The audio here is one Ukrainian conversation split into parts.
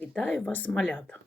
Вітаю вас, малята!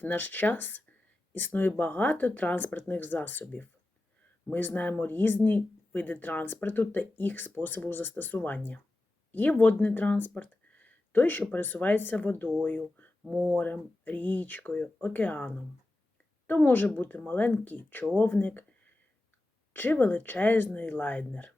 В наш час існує багато транспортних засобів. Ми знаємо різні види транспорту та їх способу застосування. Є водний транспорт, той, що пересувається водою, морем, річкою, океаном. То може бути маленький човник чи величезний лайнер.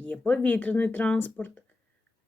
Є повітряний транспорт,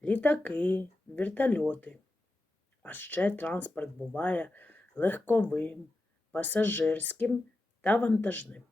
літаки, вертольоти. А ще транспорт буває легковим, пасажирським та вантажним.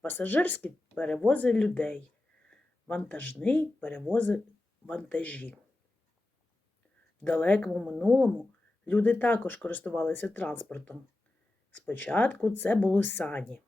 Пасажирський перевозить людей, вантажний перевозить вантажі. В далекому минулому люди також користувалися транспортом. Спочатку це були сані.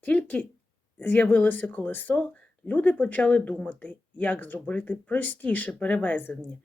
Тільки з'явилося колесо, люди почали думати, як зробити простіше перевезення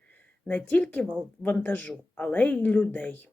не тільки вантажу, але й людей.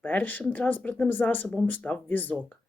Першим транспортним засобом став візок.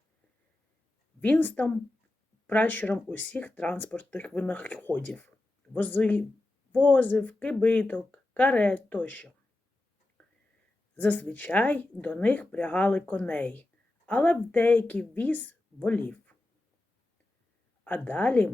Він став пращуром усіх транспортних винаходів, вози, возив, кибиток, карет тощо. Зазвичай до них прягали коней, але в деякий віз волів. А далі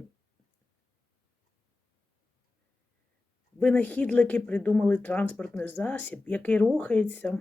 винахідники придумали транспортний засіб, який рухається,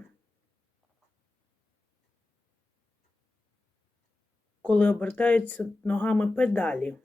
коли обертаються ногами педалі.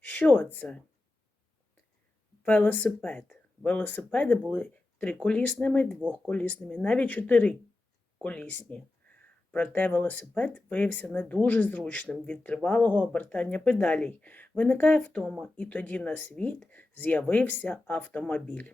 Що це? Велосипед. Велосипеди були триколісними, двохколісними, навіть чотириколісні. Проте велосипед виявився не дуже зручним від тривалого обертання педалей. Виникає втома, і тоді на світ з'явився автомобіль.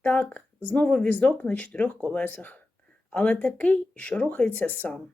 Так, знову візок на чотирьох колесах, але такий, що рухається сам,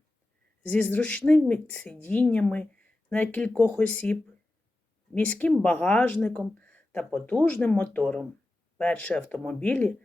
зі зручними сидіннями на кількох осіб, міським багажником та потужним мотором. Перші автомобілі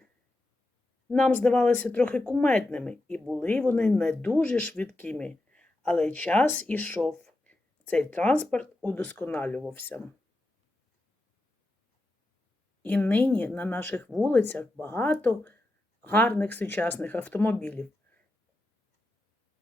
нам здавалися трохи кумедними, і були вони не дуже швидкими, але час ішов, цей транспорт удосконалювався. І нині на наших вулицях багато гарних сучасних автомобілів.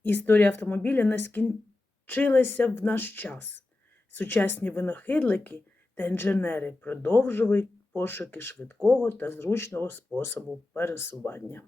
Історія автомобіля не скінчилася в наш час. Сучасні винахідники та інженери продовжують пошуки швидкого та зручного способу пересування.